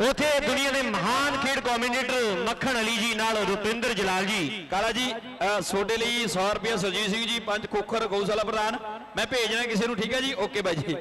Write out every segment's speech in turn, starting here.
ਉਥੇ ਦੁਨੀਆ ਦੇ ਮਹਾਨ ਖੇਡ ਕਮੈਂਟੇਟਰ ਮੱਖਣ ਅਲੀ ਜੀ ਨਾਲ ਰੁਪਿੰਦਰ ਜਲਾਲ ਜੀ। ਕਾਲਾ ਜੀ ਤੁਹਾਡੇ ਲਈ 100 ਰੁਪਏ ਸੁਰਜੀਤ ਸਿੰਘ ਜੀ ਪੰਜ ਖੋਖਰ ਗਊਸ਼ਾਲਾ ਪ੍ਰਧਾਨ। ਮੈਂ ਭੇਜਣਾ ਕਿਸੇ ਨੂੰ ਠੀਕ ਹੈ ਜੀ? ਓਕੇ ਬਾਈ ਜੀ।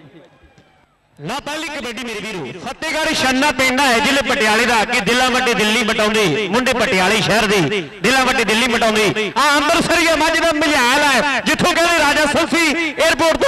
ਨਾ ਪਹਿਲੀ ਕਬੱਡੀ ਮੇਰੇ ਵੀਰੋ ਫਤਿਹਗੜ੍ਹ ਛੰਨਾ ਪਿੰਡ ਹੈ ਜ਼ਿਲ੍ਹੇ ਪਟਿਆਲੇ ਦਾ ਕਿ ਦਿਲਾਂ ਵੱਡੇ ਦਿੱਲੀ ਮਟਾਉਂਦੇ ਮੁੰਡੇ ਪਟਿਆਲੇ ਸ਼ਹਿਰ ਦੇ ਦਿਲਾਂ ਵੱਡੇ ਦਿੱਲੀ ਮਟਾਉਂਦੇ। ਆ ਅੰਮ੍ਰਿਤਸਰੀਆ ਮੱਝ ਦਾ ਮਝਾਲ ਹੈ ਜਿੱਥੋਂ ਕਹਿੰਦੇ ਰਾਜਾ ਸੰਸੀ 에ਤੋਂ ਜਹਾਜ਼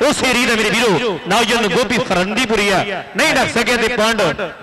ਉਹ ਸੇਰੀ ਦਾ ਮੇਰੇ ਵੀਰੋ ਨੌਜਵਾਨ ਗੋਪੀ ਫਰੰਦੀਪੁਰੀਆ ਨਹੀਂ ਰੱਖ ਸਕਿਆ ਤੇ ਪੰਡ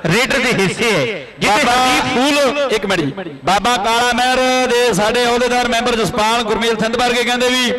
ਰੇਡਰ ਦੇ ਹਿੱਸੇ ਹੈ। ਜਿੱਥੇ ਹਰਦੀਪ ਫੂਲ ਇੱਕ ਮਿੰਟ ਜੀ। ਬਾਬਾ ਕਾਲਾ ਮਹਿਰ ਦੇ ਸਾਡੇ ਅਹੁਦੇਦਾਰ ਮੈਂਬਰ ਜਸਪਾਲ ਗੁਰਮੇਲ ਥਿੰਦ ਵਰਗੇ ਕਹਿੰਦੇ ਵੀ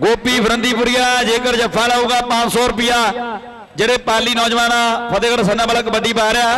ਗੋਪੀ ਫਰੰਦੀਪੁਰੀਆ ਜੇਕਰ ਜੱਫਾ ਲਾਊਗਾ 500 ਰੁਪਿਆ ਜਿਹੜੇ ਪਾਲੀ ਨੌਜਵਾਨ ਆ ਫਤਿਹਗੜ੍ਹ ਸੰਨਾ ਵਾਲਾ ਕਬੱਡੀ ਪਾ ਰਿਹਾ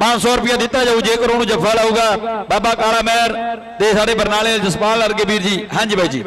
500 ਰੁਪਿਆ ਦਿੱਤਾ ਜਾਊ ਜੇਕਰ ਉਹਨੂੰ ਜੱਫਾ ਲਾਊਗਾ। ਬਾਬਾ ਕਾਲਾ ਮਹਿਰ ਦੇ ਸਾਡੇ ਬਰਨਾਲੇ ਜਸਪਾਲ ਵਰਗੇ ਵੀਰ ਜੀ। ਹਾਂਜੀ ਬਾਈ ਜੀ।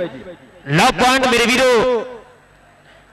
ਲਵ ਪੁਆਇੰਟ ਮੇਰੇ ਵੀਰੋ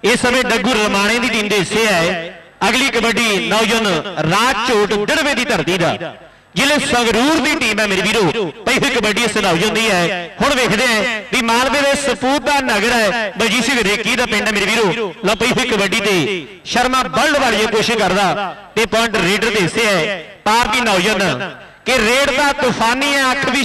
ਇਸ ਸਮੇਂ ਡੱਗੂ ਰਮਾਣੇ ਦੀ ਟੀਮ ਦੇ ਹਿੱਸੇ ਹੈ। ਅਗਲੀ ਕਬੱਡੀ ਨੌਜਵਾਨ ਰਾਜ ਝੋਟ ਡੜਵੇ ਦੀ ਧਰਤੀ ਦਾ। ਜ਼ਿਲ੍ਹੇ ਸੰਗਰੂਰ ਦੀ ਟੀਮ ਹੈ ਮੇਰੇ ਵੀਰੋ। ਪਈ ਕਬੱਡੀ ਇਸ ਨਾਲ ਜਾਂਦੀ ਹੈ। ਹੁਣ ਵੇਖਦੇ ਹਾਂ ਵੀ ਮਾਲਵੇ ਦੇ ਸਪੂਤ ਦਾ ਨਗਰ ਹੈ। ਬਲਜੀਤ ਸਿੰਘ ਰੇਕੀ ਦਾ ਪਿੰਡ ਹੈ ਮੇਰੇ ਵੀਰੋ। ਲਓ ਪਈ ਹੋਈ ਕਬੱਡੀ ਤੇ ਸ਼ਰਮਾ ਬਲਡ ਵਾਲੀ ਇਹ ਕੋਸ਼ਿਸ਼ ਕਰਦਾ। ਤੇ ਪੁਆਇੰਟ ਰੇਡਰ ਦੇ ਹਿੱਸੇ ਹੈ ਪਾਰਟੀ ਨੌਜਵਾਨ। ਕਿ ਰੇਡ ਦਾ ਤੂਫਾਨੀ ਹੈ, ਅੱਖ ਵੀ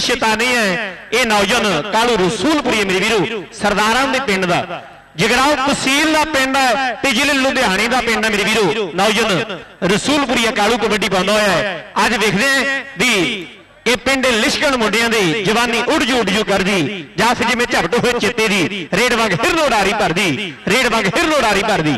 ਸ਼ੈਤਾਨੀ ਹੈ। ਇਹ ਨੌਜਵਾਨ ਕਾਲੂ ਰਸੂਲਪੁਰੀ ਮੇਰੇ ਵੀਰੋ। ਸਰਦਾਰਾਂ ਦੇ ਪਿੰਡ ਦਾ। ਜਗਰਾਉ ਤਹਿਸੀਲ ਦਾ ਪਿੰਡ ਹੈ, ਤੇ ਜ਼ਿਲ੍ਹੇ ਲੁਧਿਆਣੇ ਦਾ ਪਿੰਡ ਹੈ ਮੇਰੇ ਵੀਰੋ। ਨੌਜਵਾਨ ਰਸੂਲਪੁਰੀਆ ਕਾਲੂ ਕਬੱਡੀ ਪਾਉਂਦਾ ਹੋਇਆ ਹੈ। ਅੱਜ ਵੇਖਦੇ ਹਾਂ ਵੀ ਇਹ ਪਿੰਡ ਲਿਸ਼ਕਣ ਮੁੰਡਿਆਂ ਦੀ ਜਵਾਨੀ ਉੱਡ ਜੂ ਉੱਡ ਜੂ ਕਰਦੀ। ਜਸ ਜਿਵੇਂ ਝਪਟ ਹੋਏ ਚਿੱਤੇ ਦੀ, ਰੇਡ ਵਾਂਗ ਹਿਰਨੋ ਡਾਰੀ ਭਰਦੀ, ਰੇਡ ਵਾਂਗ ਹਿਰਨੋ ਡਾਰੀ ਭਰਦੀ।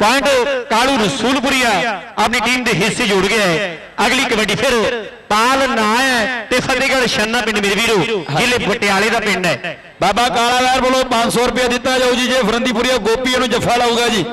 ਪੁਆਇੰਟ ਕਾਲੂ ਰਸੂਲਪੁਰੀਆ ਆਪਣੀ ਟੀਮ ਦੇ ਹਿੱਸੇ ਜੁੜ ਗਿਆ ਹੈ। ਅਗਲੀ ਕਬੱਡੀ ਫਿਰ ਪਾਲ ਨਾ ਹੈ ਤੇ ਫਤਿਹਗੜ੍ਹ ਛੰਨਾ ਪਿੰਡ ਮੇਰੇ ਵੀਰੋ ਜ਼ਿਲ੍ਹੇ ਪਟਿਆਲੇ ਦਾ ਪਿੰਡ ਹੈ। ਬਾਬਾ ਕਾਲਾ ਮਹਿਰ ਵੱਲੋਂ 500 ਰੁਪਏ ਦਿੱਤਾ ਜਾਊ ਜੀ ਜੇ ਫਰੰਦੀਪੁਰੀਆ ਗੋਪੀ ਇਹਨੂੰ ਜੱਫਾ ਲਾਊਗਾ ਜੀ।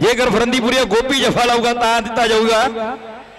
ਜੇਕਰ ਫਰੰਦੀਪੁਰੀਆ ਗੋਪੀ ਜੱਫਾ ਲਾਊਗਾ ਤਾਂ ਦਿੱਤਾ ਜਾਊਗਾ।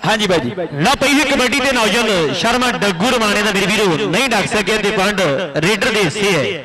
ਹਾਂਜੀ ਬਾਈ ਜੀ। ਨਾ ਪਈ ਹੋਈ ਕਬੱਡੀ ਦੇ ਨੌਜਵਾਨ ਸ਼ਰਮਾ ਡੱਗੂ ਰਮਾਣੇ ਦਾ ਮੇਰੇ ਵੀਰੋ ਨਹੀਂ ਡੱਕ ਸਕਿਆ ਤੇ ਪੰਡ ਰੇਡਰ ਦੇ ਹਿੱਸੇ ਹੈ।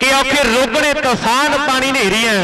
ਕਿ ਔਖੇ ਰੋਕੜੇ ਤੂਫਾਨ ਪਾਣੀ ਨੇਰੀਆਂ।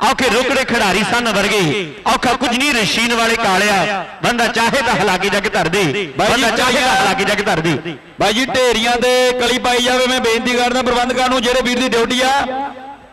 ਔਖੇ ਰੋਕੜੇ ਖਿਡਾਰੀ ਸਨ ਵਰਗੇ ਔਖਾ ਕੁਝ ਨਹੀਂ ਰਸ਼ੀਨ ਵਾਲੇ ਕਾਲਿਆ। ਬੰਦਾ ਚਾਹੇ ਤਾਂ ਹਲਾਕੀ ਜੱਗ ਧਰ ਦੇ ਬੰਦਾ ਚਾਹੇ ਤਾਂ ਹਲਾਕੀ ਜੱਗ ਧਰ ਦੇ ਬਾਈ ਜੀ ਢੇਰੀਆਂ ਤੇ ਕਲੀ ਪਾਈ ਜਾਵੇ ਮੈਂ ਬੇਨਤੀ ਕਰਦਾ ਪ੍ਰਬੰਧਕਾਂ ਨੂੰ ਜਿਹੜੇ ਵੀਰ ਦੀ ਡਿਊਟੀ ਆ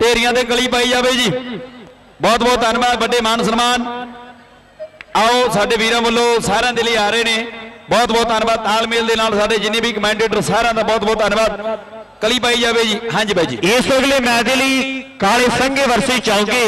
ਢੇਰੀਆਂ ਤੇ ਕਲੀ ਪਾਈ ਜਾਵੇ ਜੀ। ਬਹੁਤ ਬਹੁਤ ਧੰਨਵਾਦ ਵੱਡੇ ਮਾਨ ਸਨਮਾਨ। ਆਓ ਸਾਡੇ ਵੀਰਾਂ ਵੱਲੋਂ ਸਾਰਿਆਂ ਦੇ ਲਈ ਆ ਰਹੇ ਨੇ। ਬਹੁਤ ਬਹੁਤ ਧੰਨਵਾਦ ਤਾਲਮੇਲ ਦੇ ਨਾਲ ਸਾਡੇ ਜਿੰਨੇ ਵੀ ਕਮੈਂਟੇਟਰ ਸਾਰਿਆਂ ਦਾ ਬਹੁਤ ਬਹੁਤ ਧੰਨਵਾਦ। ਕਲੀ ਪਾਈ ਜਾਵੇ ਜੀ। ਹਾਂਜੀ ਬਾਈ ਜੀ। ਇਸ ਅਗਲੇ ਮੈਚ ਦੇ ਲਈ ਕਾਲੇ ਸੰਘੇ ਵਰਸੇ ਚੌਕੇ।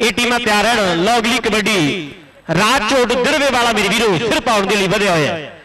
ਇਹ ਟੀਮਾਂ ਤਿਆਰ ਹਨ। ਲਓ ਕਬੱਡੀ। ਰਾਜ ਝੋਟ ਦਿਰਵੇ ਵਾਲਾ ਮੇਰੇ ਵੀਰੋ ਫਿਰ ਪਾਉਣ ਦੇ ਲਈ ਵਧਿਆ ਹੋਇਆ ਹੈ।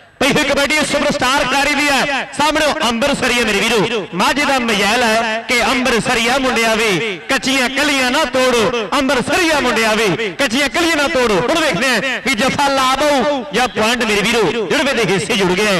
ਕਬੱਡੀ ਸੁਪਰਸਟਾਰ ਕਾਰੀ ਦੀ ਹੈ। ਸਾਹਮਣੇ ਅੰਬਰਸਰੀਆ ਮੇਰੇ ਵੀਰੋ। ਮਾਝੇ ਦਾ ਮਜਾਲ ਹੈ ਕਿ ਅੰਬਰਸਰੀਆ ਮੁੰਡਿਆ ਵੇ ਕੱਚੀਆਂ ਕਲੀਆਂ ਨਾ ਤੋੜੋ। ਅੰਬਰਸਰੀਆ ਮੁੰਡਿਆ ਵੇ ਕੱਚੀਆਂ ਕਲੀਆਂ ਨਾ ਤੋੜੋ। ਹੁਣ ਵੇਖਦੇ ਹਾਂ ਵੀ ਜਫਾ ਲਾ ਦਊ ਜਾਂ ਪੁਆਇੰਟ ਮੇਰੇ ਵੀਰੋ। ਦਿਰਵੇ ਦੇ ਹਿੱਸੇ ਜੁੜ ਗਿਆ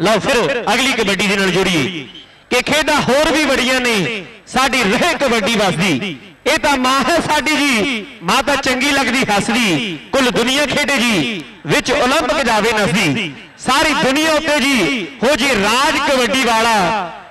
ਲਓ ਫਿਰ ਅਗਲੀ ਕਬੱਡੀ ਦੇ ਨਾਲ ਜੁੜੀਏ। ਕਿ ਖੇਡਾਂ ਹੋਰ ਵੀ ਬੜੀਆਂ ਨੇ ਸਾਡੀ ਰਹਿ ਕਬੱਡੀ ਵਸਦੀ ਇਹ ਤਾਂ ਮਾਂ ਹੈ ਸਾਡੀ ਜੀ ਮਾਂ ਤਾਂ ਚੰਗੀ ਲੱਗਦੀ ਹੱਸਦੀ ਕੁੱਲ ਦੁਨੀਆ ਖੇਡੇ ਜੀ ਵਿੱਚ 올림픽 ਜਾਵੇ ਨਸਦੀ ਸਾਰੀ ਦੁਨੀਆ ਉੱਤੇ ਜੀ ਹੋ ਜੀ ਰਾਜ ਕਬੱਡੀ ਵਾਲਾ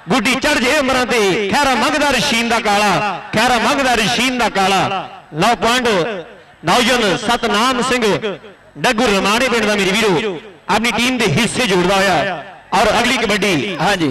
ਗੁੱਡੀ ਚੜ ਜੇ ਉਮਰਾਂ ਤੇ ਖੈਰਾ ਮੰਗਦਾ ਰਸ਼ੀਨ ਦਾ ਕਾਲਾ ਖੈਰਾ ਮੰਗਦਾ ਰਸ਼ੀਨ ਦਾ ਕਾਲਾ ਲਓ ਪੁਆਇੰਟ ਨੌਜਵਾਨ ਸਤਨਾਮ ਸਿੰਘ ਡੱਗੂ ਰਮਾਣੇ ਪਿੰਡ ਦਾ ਮੇਰੇ ਵੀਰੋ ਆਪਣੀ ਟੀਮ ਦੇ ਹਿੱਸੇ ਜੋੜਦਾ ਹੋਇਆ ਔਰ ਅਗਲੀ ਕਬੱਡੀ ਹਾਂਜੀ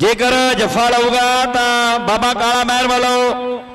ਜੇਕਰ ਜੱਫਾ ਲਊਗਾ ਤਾਂ ਬਾਬਾ ਕਾਲਾ ਮਹਿਰ ਵੱਲੋਂ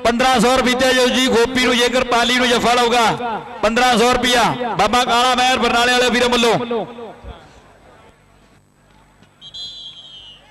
1500 ਰੁਪਏ ਜੋ ਜੀ ਗੋਪੀ ਨੂੰ, ਜੇਕਰ ਪਾਲੀ ਨੂੰ ਜੱਫਾ ਲਾਊਗਾ 1500 ਰੁਪਿਆ ਬਾਬਾ ਕਾਲਾ ਮਹਿਰ ਬਰਨਾਲੇ ਵਾਲੇ ਵੀਰਾਂ ਵੱਲੋਂ।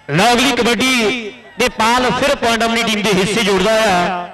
ਲਓ ਅਗਲੀ ਕਬੱਡੀ ਦੇ ਪਾਲ ਫਿਰ ਪੁਆਇੰਟ ਆਪਣੀ ਟੀਮ ਦੇ ਹਿੱਸੇ ਜੋੜਦਾ ਆ।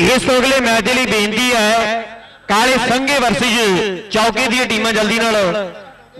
ਇਸ ਤੋਂ ਅਗਲੇ ਮੈਚ ਦੇ ਲਈ ਬੇਨਤੀ ਹੈ ਕਾਲੇ ਸੰਘੇ ਵਰਸਜ ਚੌਕੇ ਦੀਆਂ ਟੀਮਾਂ ਜਲਦੀ ਨਾਲ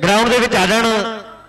ਗਰਾਊਂਡ ਦੇ ਵਿੱਚ ਆ ਜਾਣ।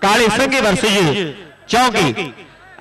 ਕਾਲੇ ਸੰਘੇ ਵਰਸਜ ਚੌਕੇ।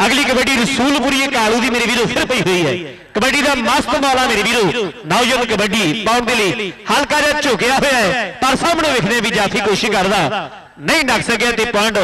ਅਗਲੀ ਕਬੱਡੀ ਰਸੂਲਪੁਰੀ ਕਾਲੂ ਦੀ ਮੇਰੇ ਵੀਰੋ ਫਿਰ ਪਈ ਹੋਈ ਹੈ। ਕਬੱਡੀ ਦਾ ਮਸਤ ਮੌਲਾ ਮੇਰੇ ਵੀਰੋ ਨੌਜਵਾਨ ਕਬੱਡੀ ਪਾਉਣ ਦੇ ਲਈ ਹਲਕਾ ਜਿਹਾ ਝੁਕਿਆ ਹੋਇਆ ਹੈ। ਪਰ ਸਾਹਮਣੇ ਵੇਖਦੇ ਵੀ ਜਾਫੀ ਕੋਸ਼ਿਸ਼ ਕਰਦਾ। ਨਹੀਂ ਡੱਕ ਸਕਿਆ ਤੇ ਪੁਆਇੰਟ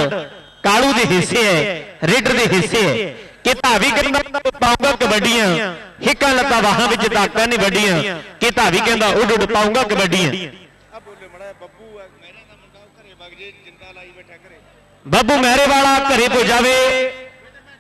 ਕਾਲੂ ਦੇ ਹਿੱਸੇ ਹੈ ਰੇਡਰ ਦੇ ਹਿੱਸੇ ਹੈ। ਕਿ ਧਾਵੀ ਕਹਿੰਦਾ ਪਾਉਂਗਾ ਕਬੱਡੀਆਂ। ਹਿੱਕਾਂ ਲੱਤਾਂ ਵਾਹਾਂ ਵਿੱਚ ਤਾਕਤਾਂ ਨਹੀਂ ਵੱਡੀਆਂ। ਕਿ ਧਾਵੀ ਕਹਿੰਦਾ ਉੱਡ ਉੱਡ ਪਾਉਂਗਾ ਕਬੱਡੀਆਂ। ਆ ਬੱਬੂ ਆ ਮੇਰੇ ਦਾ ਮੁੰਡਾ ਉਹ ਘਰੇ ਵਗ ਜੇ ਜਿੰਦਾ ਲਾਈ ਬੈਠਾ ਘਰੇ। ਬੱਬੂ ਮਹਿਰੇ ਵਾਲਾ ਘਰੇ ਪਹੁੰਚ ਜਾਵੇ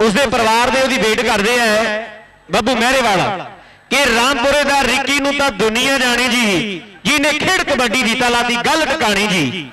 ਉਸਦੇ ਪਰਿਵਾਰ ਦੇ ਉਹਦੀ ਵੇਟ ਕਰਦੇ ਐ ਬੱਬੂ ਮਹਿਰੇ ਵਾਲਾ। ਕਿ ਰਾਮਪੁਰੇ ਦਾ ਰਿੱਕੀ ਨੂੰ ਤਾਂ ਦੁਨੀਆ ਜਾਣੀ ਜੀ। ਜਿਹਨੇ ਖੇਡ ਕਬੱਡੀ ਦੀ ਤਾਂ ਲਾਤੀ ਗੱਲ ਟਿਕਾਣੀ ਜੀ।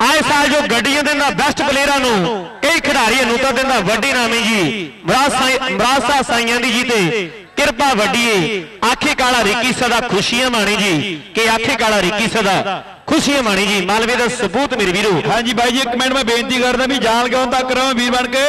ਆਏ ਸਾਲ ਜੋ ਗੱਡੀਆਂ ਦਿੰਦਾ ਬੈਸਟ ਪਲੇਅਰਾਂ ਨੂੰ ਕਈ ਖਿਡਾਰੀਆਂ ਨੂੰ ਤਾਂ ਦਿੰਦਾ ਵੱਡੀ ਨਾਮੀ ਜੀ। ਮਰਾਸਾ ਮਰਾਸਾ ਸਾਈਆਂ ਦੀ ਜੀ ਤੇ। ਕਿਰਪਾ ਵੱਡੀਏ ਆਖੇ ਕਾਲਾ ਰਿੱਕੀ ਸਦਾ, ਖੁਸ਼ੀਆਂ ਮਾਣੀ ਜੀ। ਕਿ ਆਖੇ ਕਾਲਾ ਰਿੱਕੀ ਸਦਾ, ਖੁਸ਼ੀਆਂ ਮਾਣੀ ਜੀ। ਮਾਲਵੇ ਦਾ ਸਬੂਤ ਮੇਰੇ ਵੀਰੋ। ਹਾਂਜੀ ਬਾਈ ਜੀ, ਇੱਕ ਮਿੰਟ ਮੈਂ ਬੇਨਤੀ ਕਰਦਾ ਵੀ ਜਾਣ ਕਿਉਂ ਤੱਕ ਰਹੋ ਵੀਰ ਬਣ ਕੇ।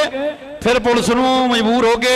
ਫਿਰ ਪੁਲਿਸ ਨੂੰ ਮਜਬੂਰ ਹੋ ਕੇ,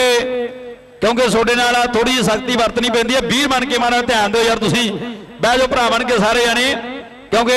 ਕਿਉਂਕਿ ਤੁਹਾਡੇ ਨਾਲ ਥੋੜੀ ਜਿਹੀ ਸਖਤੀ ਵਰਤਣੀ ਪੈਂਦੀ ਹੈ ਵੀਰ ਬਣ ਕੇ ਮਾਰਾ ਧਿਆਨ ਦਿਓ ਯਾਰ ਤੁਸੀਂ। ਬਹਿ ਜਾਓ ਭਰਾ ਬਣ ਕੇ ਸਾਰੇ ਜਾਣੇ। ਕਿਉਂਕਿ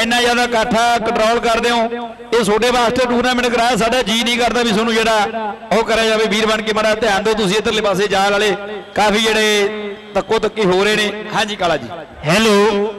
ਇੰਨਾ ਜ਼ਿਆਦਾ ਇਕੱਠਾ ਕੰਟਰੋਲ ਕਰਦੇ ਹੋ। ਇਹ ਤੁਹਾਡੇ ਵਾਸਤੇ ਟੂਰਨਾਮੈਂਟ ਕਰਾਇਆ ਸਾਡਾ ਜੀ ਨਹੀਂ ਕਰਦਾ ਵੀ ਤੁਹਾਨੂੰ ਜਿਹੜਾ ਉਹ ਕਰਿਆ ਜਾਵੇ ਵੀਰ ਬਣ ਕੇ ਮਾਰਾ ਧਿਆਨ ਦਿਓ ਤੁਸੀਂ ਇੱਧਰਲੇ ਪਾਸੇ ਜਾਲ ਵਾਲੇ ਕਾਫੀ ਜਿਹੜੇ ਤੱਕੋ ਤੱਕੀ ਹੋ ਰਹੇ ਨੇ। ਹਾਂਜੀ ਕਾਲਾ ਜੀ। ਹੈਲੋ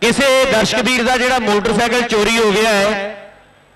ਕਿਸੇ ਦਰਸ਼ਕ ਵੀਰ ਦਾ ਜਿਹੜਾ ਮੋਟਰਸਾਈਕਲ ਚੋਰੀ ਹੋ ਗਿਆ ਹੈ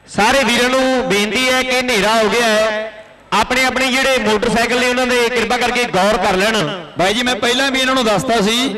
ਸਾਰੇ ਵੀਰਾਂ ਨੂੰ ਬੇਨਤੀ ਹੈ ਕਿ ਹਨੇਰਾ ਹੋ ਗਿਆ ਹੈ। ਆਪਣੇ ਆਪਣੇ ਜਿਹੜੇ ਮੋਟਰਸਾਈਕਲ ਨੇ ਉਹਨਾਂ ਦੇ ਕਿਰਪਾ ਕਰਕੇ ਗੌਰ ਕਰ ਲੈਣ। ਭਾਈ ਜੀ ਮੈਂ ਪਹਿਲਾਂ ਵੀ ਇਹਨਾਂ ਨੂੰ ਦੱਸਤਾ ਸੀ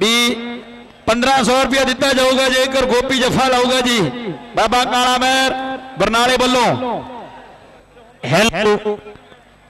ਵੀ 1500 ਰੁਪਇਆ ਦਿੱਤਾ ਜਾਊਗਾ ਜੇਕਰ ਗੋਪੀ ਜੱਫਾ ਲਾਊਗਾ ਜੀ। ਬਾਬਾ ਕਾਲਾ ਮਹਿਰ, ਬਰਨਾਲੇ ਵੱਲੋਂ। ਹੈਲੋ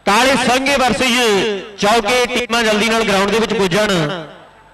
ਕਾਲੇ ਸੰਘੇ ਵਰਸੇਜ ਚੌਕੇ ਟੀਮਾਂ ਜਲਦੀ ਨਾਲ ਗਰਾਊਂਡ ਦੇ ਵਿੱਚ ਪੁੱਜਣ।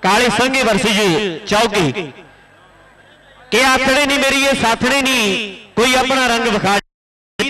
ਕਾਲੇ ਸੰਘੇ ਵਰਸੇਜ ਚੌਕੇ। ਕਿ ਆਥੜੇ ਨਹੀਂ ਮੇਰੀ, ਇਹ ਸਾਥੜੇ ਨਹੀਂ। ਕੋਈ ਆਪਣਾ ਰੰਗ ਵਿਖਾ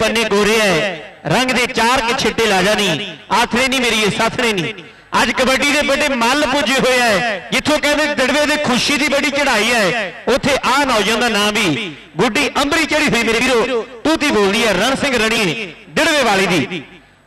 ਪੰਨੇ ਗੋਰੇ ਹੈ। ਰੰਗ ਦੇ ਚਾਰ ਕਿ ਛਿੱਟੇ ਲਾ ਜਾਣੀ। ਆਥੜੇ ਨਹੀਂ ਮੇਰੀ, ਇਹ ਸਾਥੜੇ ਨਹੀਂ। ਅੱਜ ਕਬੱਡੀ ਦੇ ਵੱਡੇ ਮੱਲ ਪੁੱਜੇ ਹੋਏ ਹੈ ਜਿੱਥੋਂ ਕਹਿੰਦੇ ਦੜਵੇ ਦੇ ਖੁਸ਼ੀ ਦੀ ਬੜੀ ਚੜ੍ਹਾਈ ਹੈ ਉੱਥੇ ਆਹ ਨੌਜਵਾਨ ਦਾ ਨਾਮ ਵੀ ਗੁੱਡੀ ਅੰਬਰੀ ਚੜੀ ਹੋਈ ਮੇਰੇ ਵੀਰੋ। ਤੂਤੀ ਬੋਲਦੀ ਹੈ ਰਣ ਸਿੰਘ ਰਣੀ ਡੜਵੇ ਵਾਲੀ ਦੀ।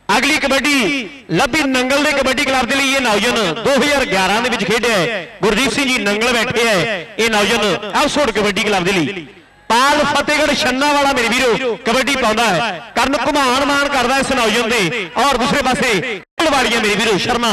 ਅਗਲੀ ਕਬੱਡੀ ਲੱਭੀ ਨੰਗਲ ਦੇ ਕਬੱਡੀ ਕਲੱਬ ਦੇ ਲਈ ਇਹ ਨੌਜਵਾਨ 2011 ਦੇ ਵਿੱਚ ਖੇਡਿਆ ਹੈ। ਗੁਰਦੀਪ ਸਿੰਘ ਜੀ ਨੰਗਲ ਬੈਠੇ ਹੈ ਇਹ ਨੌਜਵਾਨ ਐਪਸੋਡ ਕਬੱਡੀ ਕਲੱਬ ਦੇ ਲਈ। ਪਾਲ ਫਤਿਹਗੜ੍ਹ ਛੰਨਾ ਵਾਲਾ ਮੇਰੇ ਵੀਰੋ ਕਬੱਡੀ ਪਾਉਂਦਾ ਹੈ। ਕਰਨ ਘੁਮਾਣ ਮਾਨ ਕਰਦਾ ਇਸ ਨੌਜਵਾਨ ਦੇ ਔਰ ਦੂਸਰੇ ਪਾਸੇ ਵਾਲੀਆਂ ਮੇਰੇ ਵੀਰੋ ਸ਼ਰਮਾ,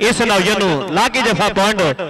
ਇਸ ਨੌਜਵਾਨ ਨੂੰ ਲਾ ਕੇ ਜਫਾ ਪੁਆਇੰਟ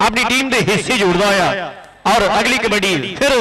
ਆਪਣੀ ਟੀਮ ਦੇ ਹਿੱਸੇ ਜੋੜਦਾ ਹੋਇਆ। ਔਰ ਅਗਲੀ ਕਬੱਡੀ ਫਿਰ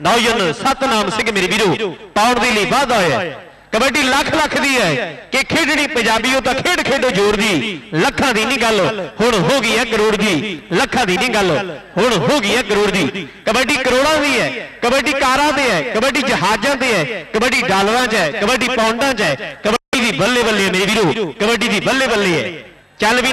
ਨੌਜਵਾਨ ਸਤਨਾਮ ਸਿੰਘ ਮੇਰੇ ਵੀਰੋ ਪਾਉਣ ਦੇ ਲਈ ਵਾਧਾ ਹੋਇਆ। ਕਬੱਡੀ ਲੱਖ ਲੱਖ ਦੀ ਹੈ ਕਿ ਖੇਡਣੀ ਪੰਜਾਬੀਓ ਤਾਂ ਖੇਡ ਖੇਡੋ ਜ਼ੋਰ ਦੀ, ਲੱਖਾਂ ਦੀ ਨਹੀਂ ਗੱਲ, ਹੁਣ ਹੋ ਗਈ ਹੈ ਕਰੋੜ ਦੀ, ਲੱਖਾਂ ਦੀ ਨਹੀਂ ਗੱਲ, ਹੁਣ ਹੋ ਗਈ ਹੈ ਕਰੋੜ ਦੀ। ਕਬੱਡੀ ਕਰੋੜਾਂ ਦੀ ਹੈ, ਕਬੱਡੀ ਕਾਰਾਂ ਤੇ ਹੈ, ਕਬੱਡੀ ਜਹਾਜ਼ਾਂ ਤੇ ਹੈ, ਕਬੱਡੀ ਡਾਲਰਾਂ 'ਚ ਹੈ, ਕਬੱਡੀ ਪਾਉਂਡਾਂ 'ਚ ਹੈ, ਕਬੱਡੀ ਦੀ ਬੱਲੇ ਬੱਲੇ ਹੈ ਮੇਰੇ ਵੀਰੋ, ਕਬੱਡੀ ਦੀ ਬੱਲੇ ਬੱਲੇ ਹੈ। ਚੱਲ ਵੀ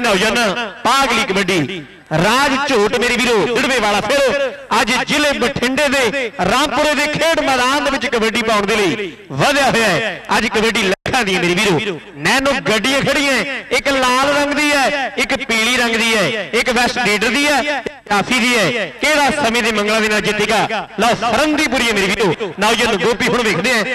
ਨੌਜਵਾਨ, ਪਾਗਲੀ ਕਬੱਡੀ। ਰਾਜ ਝੋਟ ਮੇਰੇ ਵੀਰੋ, ਡੜਵੇ ਵਾਲਾ ਫਿਰ ਅੱਜ ਜ਼ਿਲ੍ਹੇ ਬਠਿੰਡੇ ਦੇ ਰਾਮਪੁਰੇ ਦੇ ਖੇਡ ਮੈਦਾਨ ਦੇ ਵਿੱਚ ਕਬੱਡੀ ਪਾਉਣ ਦੇ ਲਈ ਵਧਿਆ ਹੋਇਆ ਹੈ। ਅੱਜ ਕਬੱਡੀ ਲੱਖਾਂ ਦੀ ਮੇਰੇ ਵੀਰੋ। ਨੈਨੋ ਗੱਡੀਆਂ ਖੜੀਆਂ ਇੱਕ ਲਾਲ ਰੰਗ ਦੀ ਹੈ ਇੱਕ ਪੀਲੀ ਰੰਗ ਦੀ ਹੈ ਇੱਕ ਵੈਸਟ ਲੀਡਰ ਦੀ ਹੈ ਕਾਫੀ ਦੀ ਹੈ ਕਿਹੜਾ ਸਮੇਂ ਦੇ ਮੰਗਲਾਂ ਦੇ ਨਾਲ ਜਿੱਤੇਗਾ? ਲਓ ਫਰੰਦੀਪੁਰੀ ਹੈ ਮੇਰੇ ਵੀਰੋ। ਨੌਜਵਾਨ ਗੋਪੀ ਹੁਣ ਵੇਖਦੇ ਆ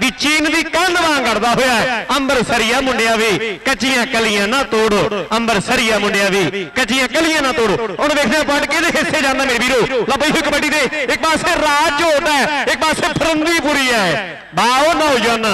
ਵੀ ਚੀਨ ਦੀ ਕੰਧ ਵਾਂਗ ਅੜਦਾ ਹੋਇਆ। ਅੰਮ੍ਰਿਤਸਰੀਆ ਮੁੰਡਿਆ ਵੇ ਕੱਚੀਆਂ ਕਲੀਆਂ ਨਾ ਤੋੜੋ। ਅੰਮ੍ਰਿਤਸਰੀਆ ਮੁੰਡਿਆ ਵੇ ਕੱਚੀਆਂ ਕਲੀਆਂ ਨਾ ਤੋੜੋ। ਹੁਣ ਵੇਖਦੇ ਆ ਪੁਆਇੰਟ ਕਿਹਦੇ ਹਿੱਸੇ ਜਾਂਦਾ ਮੇਰੇ ਵੀਰੋ। ਲਓ ਬਈ ਕਬੱਡੀ ਦੇ ਇੱਕ ਪਾਸੇ ਰਾਜ ਝੋਟ ਹੈ ਇੱਕ ਪਾਸੇ ਫਰੰਦੀਪੁਰੀ ਹੈ ਬਾਓ ਨੌਜਵਾਨ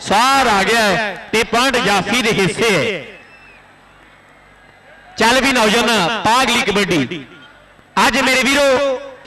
ਸਾਰ ਆ ਗਿਆ ਹੈ ਤੇ ਪੁਆਇੰਟ ਜਾਫੀ ਦੇ ਹਿੱਸੇ ਹੈ। ਚੱਲ ਵੀ ਨੌਜਵਾਨ ਪਾਗਲੀ ਕਬੱਡੀ। ਅੱਜ ਮੇਰੇ ਵੀਰੋ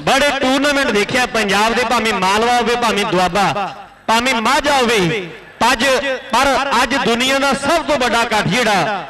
ਬੜੇ ਟੂਰਨਾਮੈਂਟ ਦੇਖਿਆ ਪੰਜਾਬ ਦੇ ਭਾਵੇਂ ਮਾਲਵਾ ਹੋਵੇ ਭਾਵੇਂ ਦੁਆਬਾ ਭਾਵੇਂ ਮਾਝਾ ਹੋਵੇ ਅੱਜ ਪਰ ਅੱਜ ਦੁਨੀਆ ਦਾ ਸਭ ਤੋਂ ਵੱਡਾ ਇਕੱਠ ਜਿਹੜਾ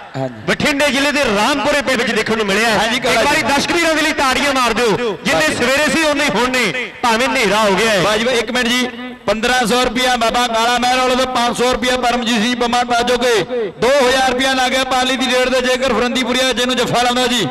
ਬਠਿੰਡੇ ਜ਼ਿਲ੍ਹੇ ਦੇ ਰਾਮਪੁਰੇ ਪਿੰਡ ਵਿੱਚ ਦੇਖਣ ਨੂੰ ਮਿਲਿਆ ਇੱਕ। ਵਾਰੀ ਦਰਸ਼ਕ ਵੀਰਾਂ ਦੇ ਲਈ ਤਾੜੀਆਂ ਮਾਰ ਦਿਓ। ਜਿੰਨੇ ਸਵੇਰੇ ਸੀ ਉਹਨੇ ਹੁਣ ਨੇ। ਭਾਵੇਂ ਹਨੇਰਾ ਹੋ ਗਿਆ ਹੈ। ਬਾਜੀ ਇੱਕ ਮਿੰਟ ਜੀ। 1500 ਰੁਪਿਆ ਬਾਬਾ ਕਾਲਾ ਮਹਿਰ ਵਾਲੇ ਤੋਂ 500 ਰੁਪਿਆ ਪਰਮਜੀਤ ਸਿੰਘ ਪੰਮਾ ਤਾਜੋਗੇ 2000 ਰੁਪਿਆ ਲੱਗ ਗਿਆ, ਪਾਲੀ ਦੀ ਰੇਡ ਦੇ ਜੇਕਰ ਫਰੰਦੀਪੁਰੀਆ ਜਿਹਨੂੰ ਜੱਫਾ ਲਾਉਂਦਾ ਜੀ।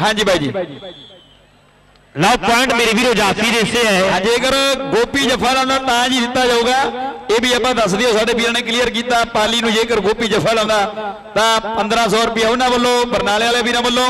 ਹਾਂਜੀ ਬਾਈ ਜੀ। ਲਓ ਪੁਆਇੰਟ ਮੇਰੇ ਵੀਰੋ ਜਾਫੀ ਦੇ ਹਿੱਸੇ ਹੈ। ਜੇਕਰ ਗੋਪੀ ਜੱਫਾ ਲਾਉਂਦਾ ਤਾਂ ਜੀ ਦਿੱਤਾ ਜਾਊਗਾ ਇਹ ਵੀ ਆਪਾਂ ਦੱਸ ਦਿਓ ਸਾਡੇ ਵੀਰਾਂ ਨੇ ਕਲੀਅਰ ਕੀਤਾ ਪਾਲੀ ਨੂੰ ਜੇਕਰ ਗੋਪੀ ਜੱਫਾ ਲਾਉਂਦਾ ਤਾਂ 1500 ਰੁਪਿਆ ਉਹਨਾਂ ਵੱਲੋਂ ਬਰਨਾਲੇ ਵਾਲੇ ਵੀਰਾਂ ਵੱਲੋਂ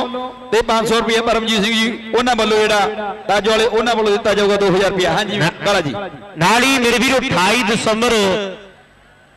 ਤੇ 500 ਰੁਪਿਆ ਪਰਮਜੀਤ ਸਿੰਘ ਜੀ ਉਹਨਾਂ ਵੱਲੋਂ ਜਿਹੜਾ ਤਾਜੋ ਵਾਲੇ ਉਹਨਾਂ ਵੱਲੋਂ ਦਿੱਤਾ ਜਾਊਗਾ 2000 ਰੁਪਿਆ ਹਾਂਜੀ ਕਾਲਾ ਜੀ। ਨਾਲ ਹੀ ਮੇਰੇ ਵੀਰੋ 28 ਦਸੰਬਰ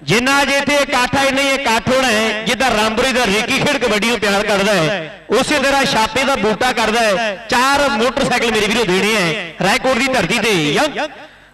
ਜਿੰਨਾ ਜੇ ਇੱਥੇ ਇਕੱਠ ਹੈ ਨਹੀਂ ਇਕੱਠ ਹੋਣਾ ਹੈ, ਜਿੱਦਾਂ ਰਾਮਬਰੀ ਦਾ ਰੇਕੀ ਖੇਡ ਕਬੱਡੀ ਨੂੰ ਪਿਆਰ ਕਰਦਾ ਹੈ, ਉਸੇ ਤਰ੍ਹਾਂ ਛਾਪੇ ਦਾ ਬੂਟਾ ਕਰਦਾ ਹੈ, ਚਾਰ ਮੋਟਰਸਾਈਕਲ ਮੇਰੇ ਵੀਰੋ ਦੇਣੇ ਹੈ, ਰਾਏਕੋਟ ਦੀ ਧਰਤੀ ਤੇ ਯੰਗ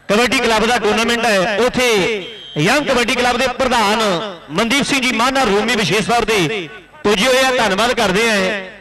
ਕਬੱਡੀ ਕਲੱਬ ਦਾ ਟੂਰਨਾਮੈਂਟ ਹੈ, ਉਥੇ ਯੰਗ ਕਬੱਡੀ ਕਲੱਬ ਦੇ ਪ੍ਰਧਾਨ ਮਨਦੀਪ ਸਿੰਘ ਜੀ ਮਾਨਾ ਰੂਮੀ ਵਿਸ਼ੇਸ਼ ਤੌਰ ਤੇ ਪੁੱਜੇ ਹੋਏ ਆ, ਧੰਨਵਾਦ ਕਰਦੇ ਆ,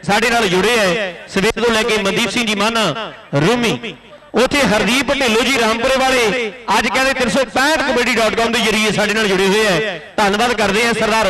ਸਾਡੇ ਨਾਲ ਜੁੜੇ ਆ, ਸਵੇਰ ਤੋਂ ਲੈ ਕੇ ਮਨਦੀਪ ਸਿੰਘ ਜੀ ਮਾਨਾ, ਰੂਮੀ। ਉਥੇ ਹਰਦੀਪ ਢਿੱਲੋਂ ਜੀ ਰਾਮਪੁਰੇ ਵਾਲੇ, ਅੱਜ ਕਹਿੰਦੇ 365kabaddi.com ਦੇ ਜਰੀਏ ਸਾਡੇ ਨਾਲ ਜੁੜੇ ਹੋਏ ਆ। ਧੰਨਵਾਦ ਕਰਦੇ ਆ ਸਰਦਾਰ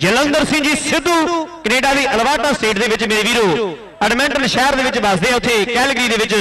ਜਲੰਧਰ ਸਿੰਘ ਜੀ ਸਿੱਧੂ, ਕੈਨੇਡਾ ਦੀ ਅਲਵਾਟਾ ਸਟੇਟ ਦੇ ਵਿੱਚ ਮੇਰੇ ਵੀਰੋ। ਐਡਮਿੰਟਨ ਸ਼ਹਿਰ ਦੇ ਵਿੱਚ ਵੱਸਦੇ ਆ ਉਥੇ ਕੈਲਗਰੀ ਦੇ ਵਿੱਚ।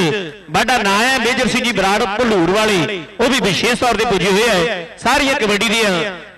ਵੱਡਾ ਨਾਂ ਹੈ ਮੇਜਰ ਸਿੰਘ ਜੀ ਬਰਾੜ ਭਲੂਰ ਵਾਲੇ। ਉਹ ਵੀ ਵਿਸ਼ੇਸ਼ ਤੌਰ ਤੇ ਪੁੱਜੇ ਹੋਏ ਆ। ਸਾਰੀਆਂ ਕਬੱਡੀ ਦੀਆਂ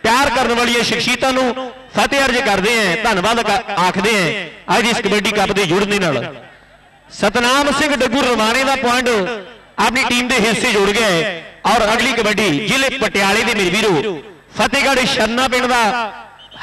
ਪਿਆਰ ਕਰਨ ਵਾਲੀਆਂ ਸ਼ਖਸੀਅਤਾਂ ਨੂੰ ਫਤਿਹ ਅਰਜ ਕਰਦੇ ਆ। ਧੰਨਵਾਦ ਆਖਦੇ ਆ। ਅੱਜ ਇਸ ਕਬੱਡੀ ਕੱਪ ਦੇ ਜੁੜਨ ਦੇ ਨਾਲ। ਸਤਨਾਮ ਸਿੰਘ ਡੱਗੂ ਰਵਾਣੇ ਦਾ ਪੁਆਇੰਟ ਆਪਣੀ ਟੀਮ ਦੇ ਹਿੱਸੇ ਜੁੜ ਗਿਆ ਹੈ। ਔਰ ਅਗਲੀ ਕਬੱਡੀ ਜ਼ਿਲ੍ਹੇ ਪਟਿਆਲੇ ਦੇ ਮੇਰੇ ਫਤਿਹਗੜ੍ਹ ਛੰਨਾ ਪਿੰਡ ਦਾ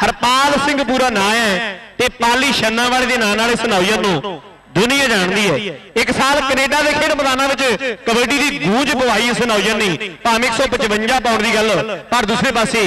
ਹਰਪਾਲ ਸਿੰਘ ਪੂਰਾ ਨਾਂ ਹੈ ਤੇ ਪਾਲੀ ਛੰਨਾ ਵਾਲੇ ਦੇ ਨਾਂ ਨਾਲ ਇਸ ਨੌਜਵਾਨ ਨੂੰ ਦੁਨੀਆ ਜਾਣਦੀ ਹੈ। ਇੱਕ ਸਾਲ ਕੈਨੇਡਾ ਦੇ ਖੇਡ ਮੈਦਾਨਾਂ ਵਿੱਚ ਕਬੱਡੀ ਦੀ ਗੂੰਜ ਪਵਾਈ ਇਸ ਨੌਜਵਾਨ ਨੇ। ਭਾਵੇਂ 155 ਪਾਉਣ ਦੀ ਗੱਲ, ਪਰ ਦੂਸਰੇ ਪਾਸੇ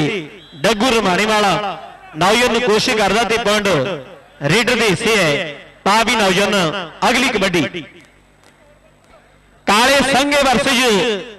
ਡੱਗੂ ਰਮਾਣੇ ਵਾਲਾ ਨੌਜਵਾਨ ਨੂੰ ਕੋਸ਼ਿਸ਼ ਕਰਦਾ ਤੇ ਪੁਆਇੰਟ ਰੇਡਰ ਦੇ ਹਿੱਸੇ ਹੈ। ਤਾਂ ਵੀ ਨੌਜਵਾਨ ਅਗਲੀ ਕਬੱਡੀ। ਕਾਲੇ ਸੰਘੇ ਵਰਸਜ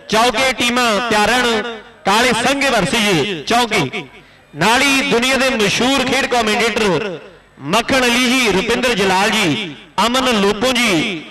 ਚੌਕੇ ਟੀਮਾਂ ਤਿਆਰਨ ਕਾਲੇ ਸੰਘੇ ਵਰਸਜ ਚੌਕੇ। ਨਾਲ ਦੁਨੀਆ ਦੇ ਮਸ਼ਹੂਰ ਖੇਡ ਕਮੈਂਟੇਟਰ ਮੱਖਣ ਅਲੀ ਜੀ ਰੁਪਿੰਦਰ ਜਲਾਲ ਜੀ, ਅਮਨ ਲੋਪੋ ਜੀ,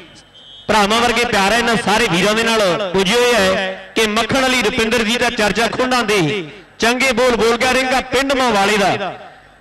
ਭਰਾਵਾਂ ਵਰਗੇ ਪਿਆਰ ਹੈ ਇਹਨਾਂ ਸਾਰੇ ਵੀਰਾਂ ਦੇ ਨਾਲ ਪੁੱਜੇ ਹੋਏ ਹੈ ਕਿ ਮੱਖਣ ਅਲੀ, ਰੁਪਿੰਦਰ ਜੀ ਦਾ ਚਰਚਾ ਖੁੰਡਾਂ ਦੇ ਚੰਗੇ ਬੋਲ ਬੋਲ ਗਿਆ, ਰਿੰਗਾ ਪਿੰਡ ਵਾਲੇ ਦਾ।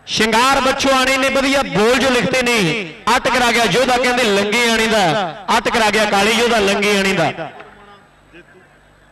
ਸ਼ਿੰਗਾਰ ਬਛੁਆਣੇ ਨੇ, ਵਧੀਆ ਬੋਲ ਜੋ ਲਿਖਤੇ ਨੇ। ਅੱਤ ਕਰਾ ਗਿਆ ਯੋਧਾ, ਕਹਿੰਦੇ ਲੰਗੇ ਆਣੇ ਦਾ। ਅੱਤ ਕਰਾ ਗਿਆ ਕਾਲੀ ਯੋਧਾ ਲੰਗੇ ਆਣੇ ਦਾ।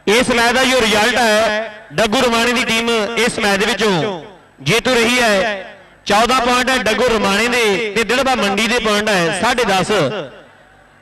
ਇਸ ਮੈਚ ਦਾ ਜੋ ਰਿਜ਼ਲਟ ਹੈ, ਡੱਗੂ ਰਮਾਣੇ ਦੀ ਟੀਮ ਇਸ ਮੈਚ ਦੇ ਵਿੱਚੋਂ ਜੇਤੂ ਰਹੀ ਹੈ। 14 ਪੁਆਇੰਟ ਹੈ ਡੱਗੂ ਰਮਾਣੇ ਦੇ ਤੇ ਦਿੜਬਾ ਮੰਡੀ ਦੇ ਪੁਆਇੰਟ ਹੈ 10.5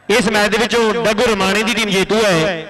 ਇਸ ਮੈਚ ਦੇ ਵਿੱਚੋਂ ਡੱਗੂ ਰਮਾਣੇ ਦੀ ਟੀਮ ਜੇਤੂ ਹੈ।